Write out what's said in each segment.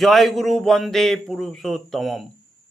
জয়গুরু বন্দে পুরুষোত্তমম।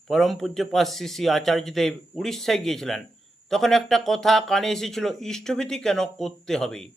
পরম পূজ্যপাদ শ্রী শ্রী আচার্যদেব উড়িষ্যায় গিয়েছিলেন। তখন একটা কথা কানে এসেছিল, ইষ্টভীতি কেন করতে হবে?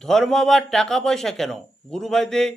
ধর্ম আবার টাকা পয়সা কেন? গুরুভাইদের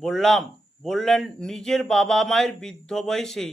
বললাম, বললেন নিজের বাবা মায়ের বৃদ্ধ বয়সে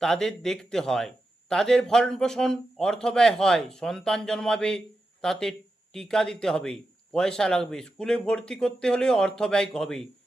তাদের দেখতে হয়। তাদের ভরণ পোষণ অর্থ ব্যয় হয়। সন্তান জন্মাবে, তাতে টিকা দিতে হবে, পয়সা লাগবে। স্কুলে ভর্তি করতে হলে অর্থ ব্যয় হবে।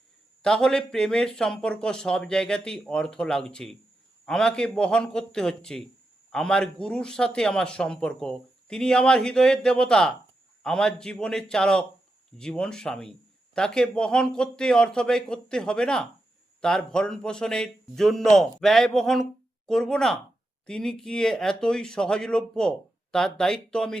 তাহলে প্রেমের সম্পর্ক সব জায়গাতেই অর্থ লাগছে। আমাকে বহন করতে হচ্ছে। আমার গুরুর সাথে আমার সম্পর্ক। তিনি আমার হৃদয়ের দেবতা। আমার জীবনের চালক, জীবন স্বামী। তাকে বহন করতে, অর্থ ব্যয় করতে হবে না। তার ভরণ পোষণের জন্য ব্যয় বহন করব না। তিনি কি এতই সহজলভ্য? তার দায়িত্ব আমি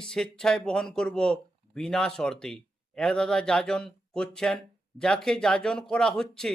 স্বেচ্ছায় বহন করব বিনা শর্তে এক দাদা যাজন করছেন যাকে যাজন করা হচ্ছে,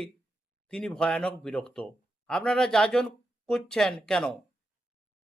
তিনি ভয়ানক বিরক্ত। আপনারা যাজন করছেন কেন?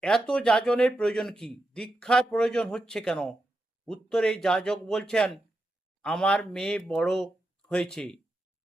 এত যাজনের প্রয়োজন কি? দীক্ষার প্রয়োজন হচ্ছে কেন? উত্তরে যাজক বলছেন, আমার মেয়ে বড় হয়েছে।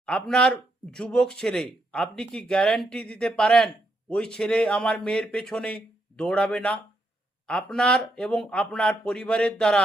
আপনার যুবক ছেলে, আপনি কি গ্যারান্টি দিতে পারেন ওই ছেলে আমার মেয়ের পেছনে দৌড়াবে না? আপনার এবং আপনার পরিবারের দ্বারা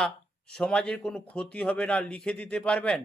সমাজের কোনো ক্ষতি হবে না লিখে দিতে পারবেন?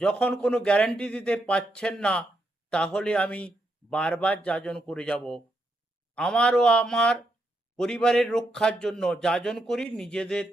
যখন কোনো গ্যারান্টি দিতে পাচ্ছেন না, তাহলে আমি বারবার যাজন করে যাব। আমার ও আমার পরিবারের রক্ষার জন্য যাজন করি, নিজেদের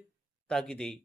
তাগিদেই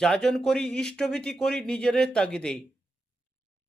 যাজন করি, ইষ্টভীতি করি, নিজেদের তাগিদেই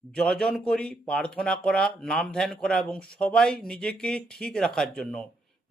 যজন করি, প্রার্থনা করা, নাম ধ্যান করা এবং সবাই নিজেকে ঠিক রাখার জন্য।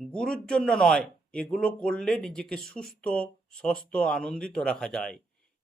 গুরুর জন্য নয়, এগুলো করলে নিজেকে সুস্থ স্বস্থ আনন্দিত রাখা যায়।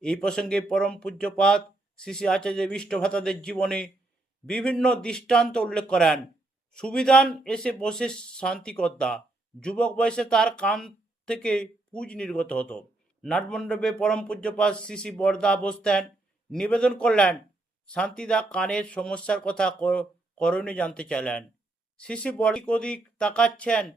এই প্রসঙ্গে পরম পূজ্যপাত শ্রী শ্রী আচার্য বিষ্ণভাতাদের জীবনে বিভিন্ন দৃষ্টান্ত উল্লেখ করেন। সুবিধান এসে বসে শান্তিকর্তা। যুবক বয়সে তার কান থেকে পুজ নির্গত হতো। নাটমণ্ডপে পরম পূজ্যপাত শ্রী শ্রী বরদা বসতেন। নিবেদন করলেন, শান্তিদা কানের সমস্যার কথা কর- করণে জানতে চাইলেন। শিশি বড়িক ওদিক তাকাচ্ছেন?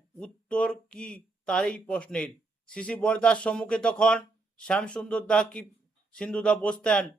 উত্তর কি তার এই প্রশ্নের শিশি বরদার সম্মুখে তখন শ্যামসুন্দর দা কি সিন্ধুদা বসতেন?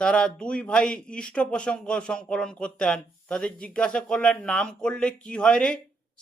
তারা দুই ভাই ইষ্ট প্রসঙ্গ সংকলন করতেন তাদের জিজ্ঞাসা করলেন, নাম করলে কি হয় রে?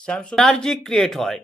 এনার্জি ক্রিয়েট হয়।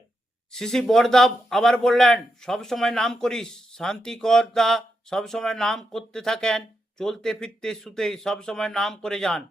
শিশি বরদা আবার বললেন, সব সময় নাম করিস শান্তিকর দা, সব সময় নাম করতে থাকেন, চলতে ফিরতে শুতে সব সময় নাম করে যান।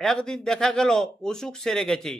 একদিন দেখা গেল, অসুখ সেরে গেছে।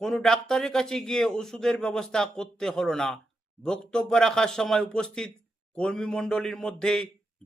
কোনো ডাক্তারের কাছে গিয়ে ওষুধের ব্যবস্থা করতে হলো না। বক্তব্য রাখার সময় উপস্থিত কর্মীমণ্ডলীর মধ্যে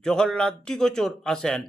জহরলাল গোচর আসেন।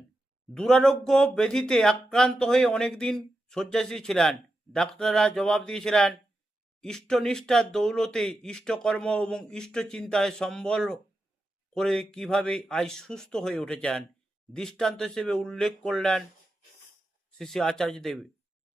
দুরারোগ্য ব্যাধিতে আক্রান্ত হয়ে অনেকদিন শয্যাশী ছিলেন। ডাক্তাররা জবাব দিয়েছিলেন ইষ্টনিষ্ঠার দৌলতে ইষ্টকর্ম এবং ইষ্টচিন্তায় সম্বল করে কীভাবে আজ সুস্থ হয়ে উঠেছেন? দৃষ্টান্ত হিসেবে উল্লেখ করলেন শ্রী শ্রী আচার্যদেব।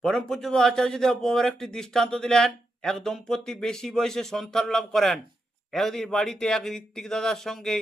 পরম পূজ্য আচার্যদেব অপর একটি দৃষ্টান্ত দিলেন, এক দম্পতি বেশি বয়সে সন্তান লাভ করেন। একদিন বাড়িতে এক ঋত্বিক দাদার সঙ্গে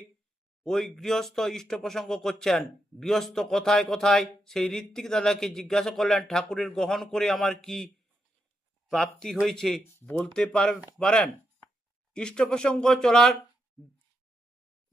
ওই গৃহস্থ ইষ্ট প্রসঙ্গ করছেন। গৃহস্থ কথায় কথায়? সেই ঋত্বিক দাদাকে জিজ্ঞাসা করলেন, ঠাকুরের গ্রহণ করে আমার কি প্রাপ্তি হয়েছে বলতে পার- পারেন? ইষ্ট প্রসঙ্গ চলার,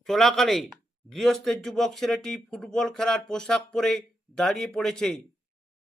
চলাকালে গৃহস্থের যুবক ছেলেটি ফুটবল খেলার পোশাক পরে দাঁড়িয়ে পড়েছে।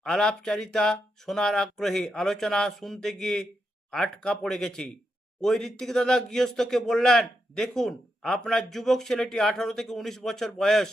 আলাপচারিতা শোনার আগ্রহে আলোচনা শুনতে গিয়ে আটকা পড়ে গেছে। ওই ঋত্বিক দাদা গৃহস্থকে বললেন, দেখুন, আপনার যুবক ছেলেটি আঠারো থেকে উনিশ বছর বয়স।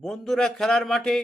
বন্ধুরা খেলার মাঠে,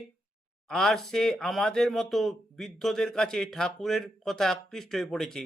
আর সে আমাদের মতো বৃদ্ধদের কাছে ঠাকুরের কথা আকৃষ্ট হয়ে পড়েছে।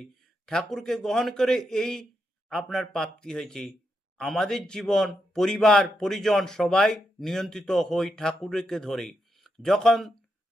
ঠাকুরকে গ্রহণ করে এই আপনার প্রাপ্তি হয়েছে। আমাদের জীবন, পরিবার, পরিজন সবাই নিয়ন্ত্রিত হই ঠাকুরকে ধরে। যখন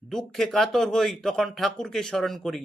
দুঃখে কাতর হই, তখন ঠাকুরকে স্মরণ করি।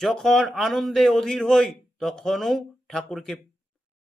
যখন আনন্দে অধীর হই তখনও ঠাকুরকে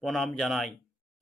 প্রণাম জানাই।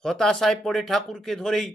হতাশায় পড়ে ঠাকুরকে ধরেই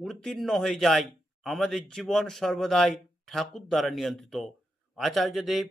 উত্তীর্ণ হয়ে যায় আমাদের জীবন সর্বদাই ঠাকুর দ্বারা নিয়ন্ত্রিত। আচার্যদেব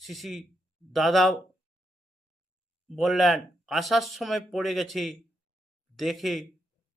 শিশি দাদা বললেন, আসার সময় পড়ে গেছে, দেখে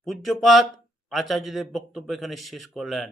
পূজ্যপাত আচার্যদেব বক্তব্য এখানে শেষ করলেন।